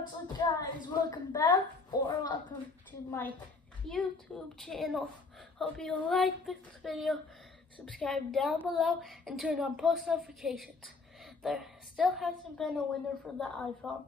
What's up guys, welcome back or welcome to my YouTube channel. Hope you like this video, subscribe down below and turn on post notifications. There still hasn't been a winner for the iPhone.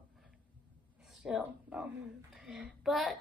Still, no. But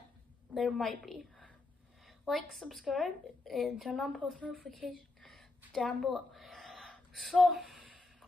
there might be. Like, subscribe, and turn on post notifications down below. So,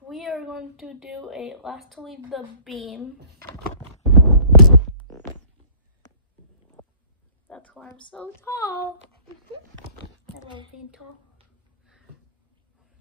we are going to do a last to leave the beam. That's why I'm so tall. I love being tall.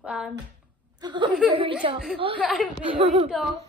Well, I'm Very tall. I'm very tall.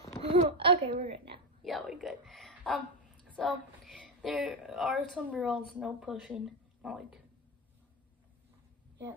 okay, we're good now. Yeah, we're good. Um, so there are some rules, no pushing, not like Yeah.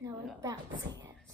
No, No. bouncing it.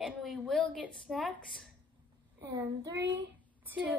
and we will get snacks. And three, two, Two,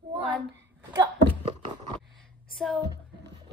one. One, go. So,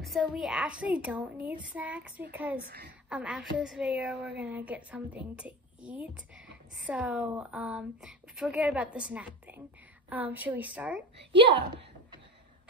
so we actually don't need snacks because um after this video we're gonna get something to eat. So um forget about the snack thing. Um, should we start? Yeah.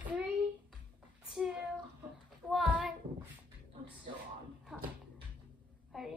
Three, two, one. I'm still on. Huh. Ready?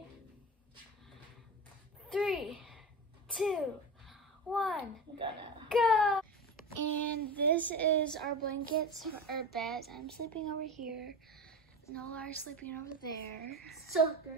Three, two, one. I'm gonna. go. And this is our blankets for our beds. I'm sleeping over here. Nola are sleeping over there. So good.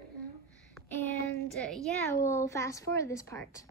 And uh, yeah, we'll fast forward this part.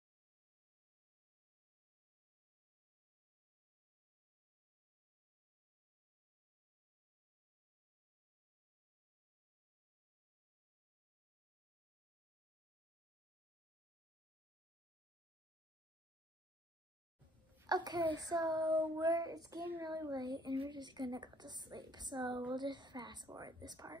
Okay, so we're it's getting really late and we're just gonna go to sleep. So we'll just fast forward this part.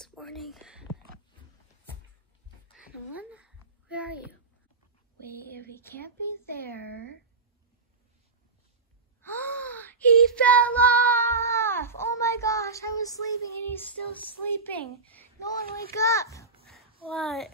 It's morning. Where are you? Wait, if he can't be there. he fell off! Oh my gosh, I was sleeping and he's still sleeping. No one wake up! What?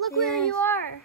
Look where you are.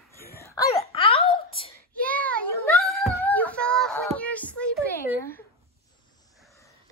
I'm out. Yeah, you No! you fell off when you're sleeping.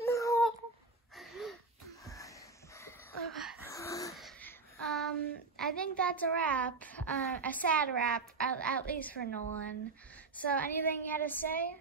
No. Um, I think that's a wrap. Uh, a sad wrap, at, at least for Nolan. So, anything you had to say?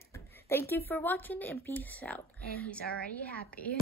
Thank you for watching and peace out. And he's already happy.